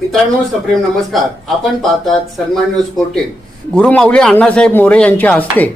मित्रांनो सप्रेम नमस्कार. आपण पाहतात सन्मान न्यूज फोर्टीन गुरुमाऊली अण्णासाहेब मोरे यांच्या हस्ते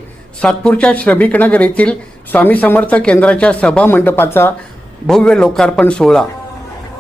सातपूरच्या श्रमिकनगर येथील स्वामी समर्थ केंद्राच्या सभा मंडपाचा भव्य लोकार्पण सोहळा.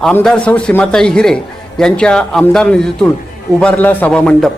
आमदार सौ सीमाताई हिरे यांच्या आमदार निधीतून उभारला सभामंडप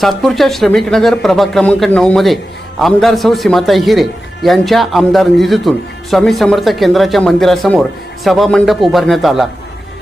सातपूरच्या श्रमिकनगर प्रभाग क्रमांक नऊमध्ये आमदार सौ सीमाताई हिरे यांच्या आमदार निधीतून स्वामी समर्थ केंद्राच्या मंदिरासमोर सभामंडप उभारण्यात आला.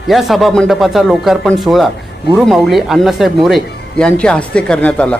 या सभामंडपाचा लोकार्पण सोहळा गुरुमाऊली अण्णासाहेब मोरे यांच्या हस्ते करण्यात आला.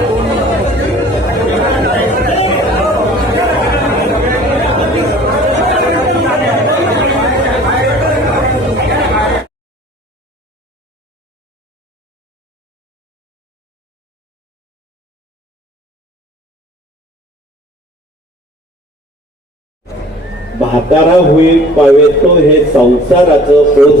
भातारा होई पावेतो हे संसाराचं ओझ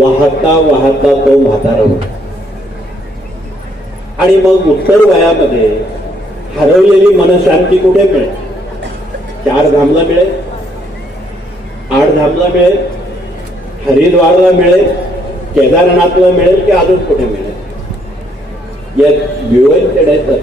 वाहता वाहता तो म्हातारा होतो आणि मग उत्तर वयामध्ये हरवलेली मनशांती कुठे मिळेल? चार धामला मिळेल आठ धामला मिळेल हरिद्वारला मिळेल केदारनाथला मिळेल की अजून कुठे मिळेल? यात मिळवेल चढायचं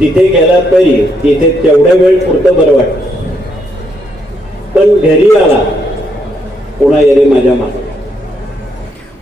तिथे गेला तरी तिथे तेवढ्या वेळ पुरतं बरं वाटतं. पण घरी आला पुन्हा येणे माझ्या मागे.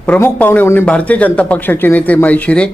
प्रमुख पाहुणे म्हणून भारतीय जनता पक्षाचे नेते माई शिरे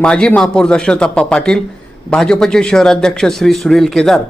माजी महापौर दशरथाप्पा पाटील भाजपचे शहराध्यक्ष श्री सुनील केदार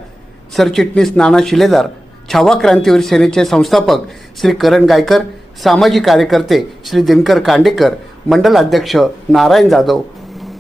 सरचिटणीस नाना शिलेदार छावा क्रांतीवीर सेनेचे संस्थापक श्री करण गायकर सामाजिक कार्यकर्ते श्री दिनकर कांडेकर मंडल अध्यक्ष नारायण जाधव.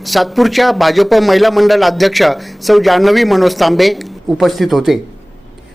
सातपूरच्या भाजप महिला मंडळ अध्यक्षा सौ जान्हवी मनोज तांबे उपस्थित होते.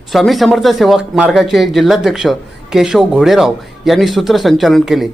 स्वामी समर्थ सेवा मार्गाचे जिल्हाध्यक्ष केशव घोडेराव यांनी सूत्रसंचालन केले.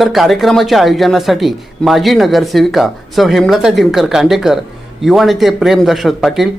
तर कार्यक्रमाच्या आयोजनासाठी माजी नगरसेविका सौ हेमलता दिनकर कांडेकर युवा नेते प्रेम दशरथ पाटील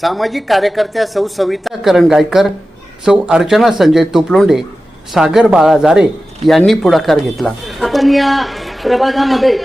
सामाजिक कार्यकर्त्या सौ सविता करण गायकर सौ अर्चना संजय तुपलोंडे सागर बाळा जारे यांनी पुढाकार घेतला. आपण या प्रभागामध्ये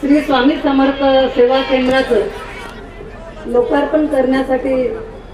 श्री स्वामी समर्थ सेवा केंद्राचं लोकार्पण करण्यासाठी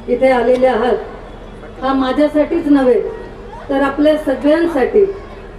इथे आलेले आहात हा माझ्यासाठीच नव्हे तर आपल्या सगळ्यांसाठी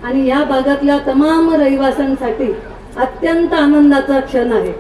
आणि या भागातल्या तमाम रहिवाशांसाठी अत्यंत आनंदाचा क्षण आहे.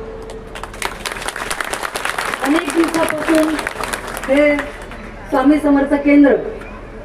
अनेक दिवसापासून हे स्वामी समर्थ केंद्र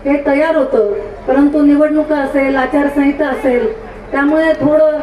हे तयार होतं परंतु निवडणुका असेल आचारसंहिता असेल त्यामुळे थोडं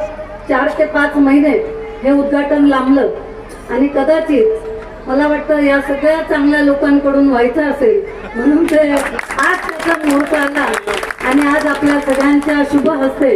चार ते पाच महिने हे उद्घाटन लांबलं आणि कदाचित मला वाटतं या सगळ्या चांगल्या लोकांकडून व्हायचं असेल म्हणून ते आज त्याचा मुहूर्त आला आणि आज आपल्या सगळ्यांच्या शुभ हस्ते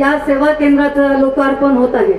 या सेवा केंद्राचं लोकार्पण होत आहे.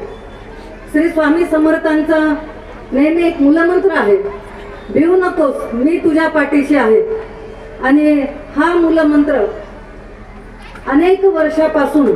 श्री स्वामी समर्थांचा नेहमी एक मूलमंत्र आहे भिवू नकोस मी तुझ्या पाठीशी आहे. आणि हा मूलमंत्र अनेक वर्षापासून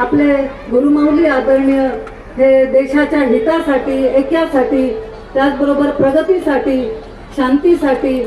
आपले गुरुमाऊली आदरणीय हे देशाच्या हितासाठी ऐक्यासाठी त्याचबरोबर प्रगतीसाठी शांतीसाठी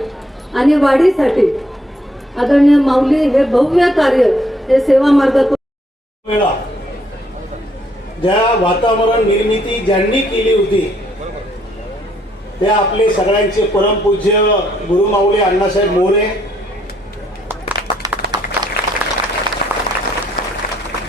आणि वाढीसाठी आदरणीय माऊली हे भव्य कार्य हे सेवा मार्गातून ज्या वातावरण निर्मिती ज्यांनी केली होती ते आपले सगळ्यांचे परमपूज्य गुरुमाऊली अण्णासाहेब मोरे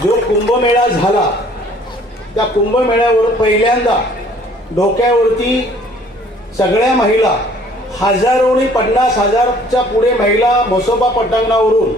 जो कुंभमेळा झाला त्या कुंभमेळ्यावर पहिल्यांदा डोक्यावरती सगळ्या महिला हजारोनी पन्नास हजारच्या पुढे महिला म्हसोबा पटांगणावरून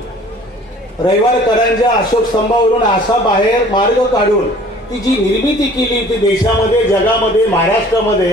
रविवारकरांच्या अशोक स्तंभावरून असा बाहेर मार्ग काढून ती जी निर्मिती केली ती देशामध्ये जगामध्ये महाराष्ट्रामध्ये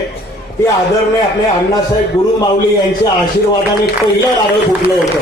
ते आदरणीय आपले अण्णासाहेब गुरु माऊली यांच्या आशीर्वादाने पहिलं नारळ फुटलं होतं.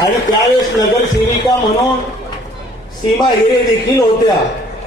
आणि त्यावेळेस नगरसेविका म्हणून सीमा हिरे देखील होत्या.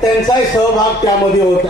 त्यांचाही सहभाग त्यामध्ये होता.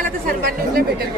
आला तर सन्मान न्यूजला भेटेल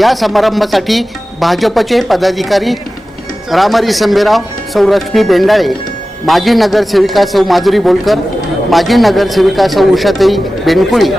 या समारंभासाठी भाजपचे पदाधिकारी रामरी संभेराव सौ रश्मी बेंडाळे माजी नगरसेविका सौ माधुरी बोलकर माजी नगरसेविका सौ उषाताई बेनकुळी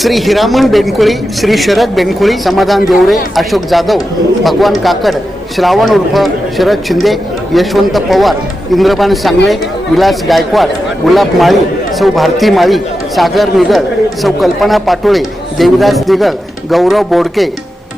श्री हिरामण बेनकुळी श्री शरद बेनकुळी समाधान देवरे अशोक जाधव भगवान काकड श्रावण उर्फ शरद शिंदे यशवंत पवार इंद्रपान सांगळे विलास गायकवाड गुलाब माळी सौ भारती माळी सागर निगळ सौ कल्पना पाटोळे देवीदास दिगळ गौरव बोडके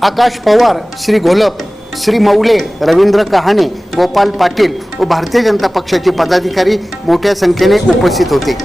आकाश पवार श्री घोलप श्री मौले रवींद्र कहाणे गोपाल पाटील व भारतीय जनता पक्षाचे पदाधिकारी मोठ्या संख्येने उपस्थित होते.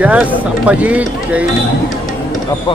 यस अप्पाजी जय अप्पा.